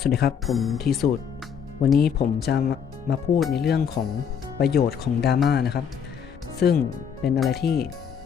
สวัสดีครับ ผมทีสุดวันนี้ผมจะมามาพูดในเรื่องของประโยชน์ของดราม่านะครับ ซึ่งเป็นอะไรที่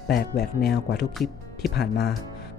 แปลกแหวกแนวกว่าทุกคลิปที่ผ่านมา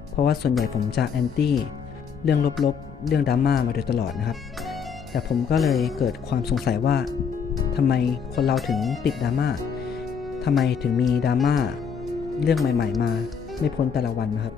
เพราะว่าส่วนใหญ่ผมจะแอนตี้เรื่องลบๆ เรื่องดราม่ามาโดยตลอดนะครับ แต่ผมก็เลยเกิดความสงสัยว่าทำไมคนเราถึงติดดราม่าทำไมถึงมีดราม่าเรื่องใหม่ ๆ มาไม่พ้นแต่ละวันนะครับ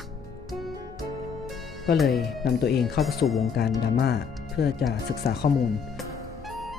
ก็เลยนำตัวเองเข้าไปสู่วงการดราม่า เพื่อจะศึกษาข้อมูล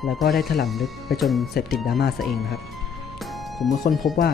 แล้วก็ได้ถล่ำลึกไปจนเสพติดดราม่าซะเองนะครับ ผมเมื่อค้นพบว่า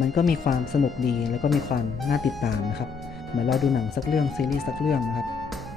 มันก็มีความสนุกดีแล้วก็มีความน่าติดตามนะครับ เหมือนเราดูหนังสักเรื่องซีรีส์สักเรื่องนะครับ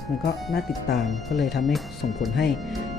มันก็น่าติดตามก็เลยทำให้ส่งผลให้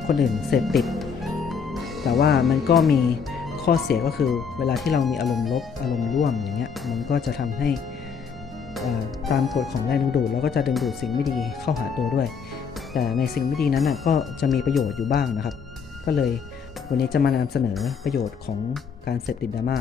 คนอื่นเสพติด แต่ว่ามันก็มีข้อเสียก็คือเวลาที่เรามีอารมณ์ลบอารมณ์ร่วมอย่างเงี้ยมันก็จะทำให้ตามกฎของแรงดึงดูดแล้วก็จะดึงดูดสิ่งไม่ดีเข้าหาตัวด้วย แต่ในสิ่งไม่ดีนั้นนะก็จะมีประโยชน์อยู่บ้างนะครับ ก็เลยวันนี้จะมานำเสนอประโยชน์ของการเสพติดดราม่า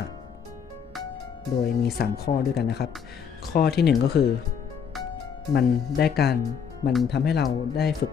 โดยมี 3 ข้อด้วยกันนะครับ ข้อทีหนึ่1 ก็คือ มันได้การมันทำให้เราได้ฝึก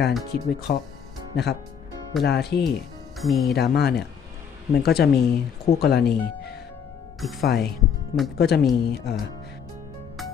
การคิดวิเคราะห์นะครับ เวลาที่มีดราม่าเนี่ยมันก็จะมีคู่กรณีอีกฝ่ายมันก็จะมี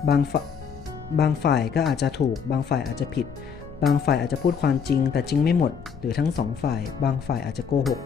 บางฝ่าบางฝ่ายก็อาจจะถูก บางฝ่ายอาจจะผิด บางฝ่ายอาจจะพูดความจริงแต่จริงไม่หมด หรือทั้งสองฝ่าย บางฝ่ายอาจจะโกหก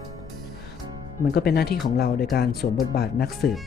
มันก็เป็นหน้าที่ของเราโดยการสวมบทบาทนักสืบ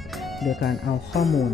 โดยการเอาข้อมูล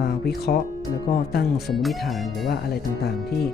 มาวิเคราะห์ แล้วก็ตั้งสมมติฐานหรือว่าอะไรต่างๆ ที่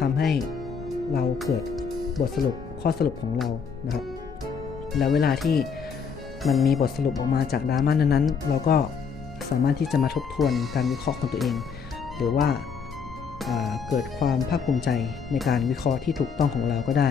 ทำให้เราเกิดบทสรุปข้อสรุปของเรานะครับ แล้วเวลาที่มันมีบทสรุปออกมาจากดราม่านั้นๆ เราก็สามารถที่จะมาทบทวนการวิเคราะห์ของตัวเอง หรือว่าอ่า เกิดความภาคภูมิใจในการวิเคราะห์ที่ถูกต้องของเราก็ได้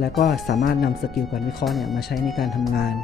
แล้วก็สามารถนำสกิลการวิเคราะห์เนี่ยมาใช้ในการทำงาน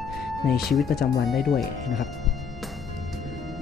ในชีวิตประจำวันได้ด้วยนะครับ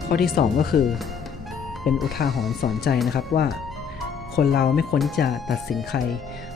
ข้อที่ 2 ก็คือ เป็นอุทาหรณ์สอนใจนะครับว่า คนเราไม่ควรที่จะตัดสินใคร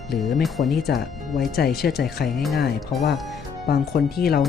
หรือไม่ควรที่จะไว้ใจเชื่อใจใครง่าย ๆ เพราะว่าบางคนที่เรา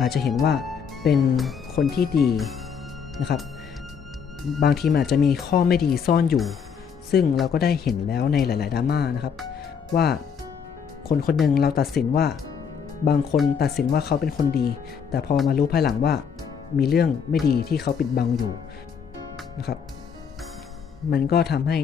อาจจะเห็นว่าเป็นคนที่ดีนะครับ บางทีอาจจะมีข้อไม่ดีซ่อนอยู่ ซึ่งเราก็ได้เห็นแล้วในหลาย ๆดราม่านะครับ ว่าคนคนหนึ่งเราตัดสินว่าบางคนตัดสินว่าเขาเป็นคนดี แต่พอมารู้ภายหลังว่ามีเรื่องไม่ดีที่เขาปิดบังอยู่นะครับ มันก็ทำให้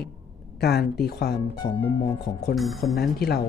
การตีความของมุมมองของคนคนนั้นที่เรา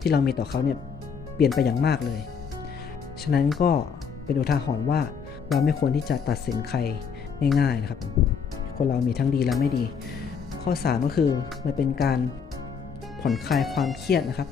ที่เรามีต่อเขาเนี่ยเปลี่ยนไปอย่างมากเลย ฉะนั้นก็เป็นอุทาหรณ์ว่าเราไม่ควรที่จะตัดสินใครง่ายๆนะครับ คนเรามีทั้งดีและไม่ดี ข้อ 3 ก็คือมันเป็นการผ่อนคลายความเครียดนะครับ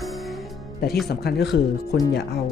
แต่ที่สำคัญก็คือคุณอย่าเอา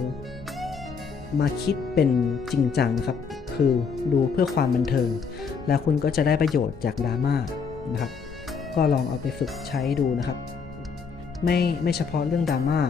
มาคิดเป็นจริงจังครับคือดูเพื่อความบันเทิง แล้วคุณก็จะได้ประโยชน์จากดราม่านะครับ ก็ลองเอาไปฝึกใช้ดูนะครับ ไม่ไม่เฉพาะเรื่องดราม่า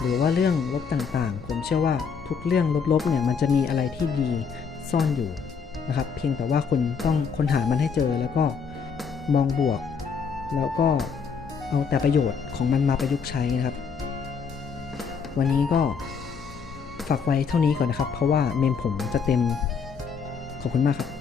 หรือว่าเรื่องลบต่างๆ ผมเชื่อว่าทุกเรื่องลบๆเนี่ยมันจะมีอะไรที่ดีซ่อนอยู่นะครับ เพียงแต่ว่าคุณต้องค้นหามันให้เจอแล้วก็มองบวก แล้วก็เอาแต่ประโยชน์ของมันมาประยุกต์ใช้นะครับ วันนี้ก็ฝากไว้เท่านี้ก่อนนะครับ เพราะว่าเมมผมจะเต็ม ขอบคุณมากครับ